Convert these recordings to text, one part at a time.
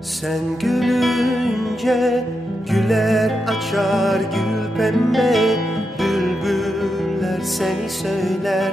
Sen gülünce güler açar gül pembe Bülbüller seni söyler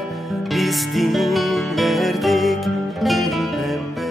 biz dinlerdik gül pembe.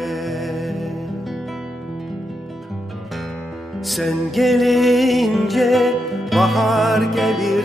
Sen gelince bahar gelir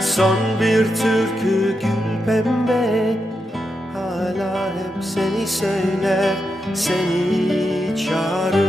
son bir türkü gül pembe. Hala hep seni söyler Seni çağırır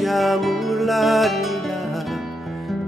Güz yağmurlarıyla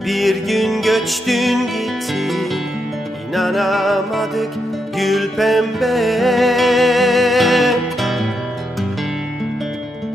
bir gün göçtün gittin İnanamadık gül pembe.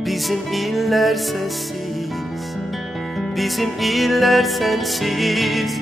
Bizim iller sessiz Bizim iller sensiz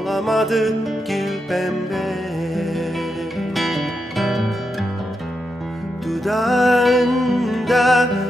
Olamadı gül pembe. Dudağında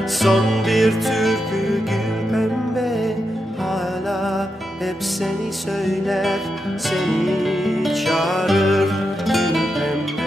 son bir türkü gül pembe Hala hep seni söyler, seni çağırır gül pembe.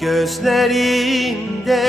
Gözlerinde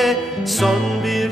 son bir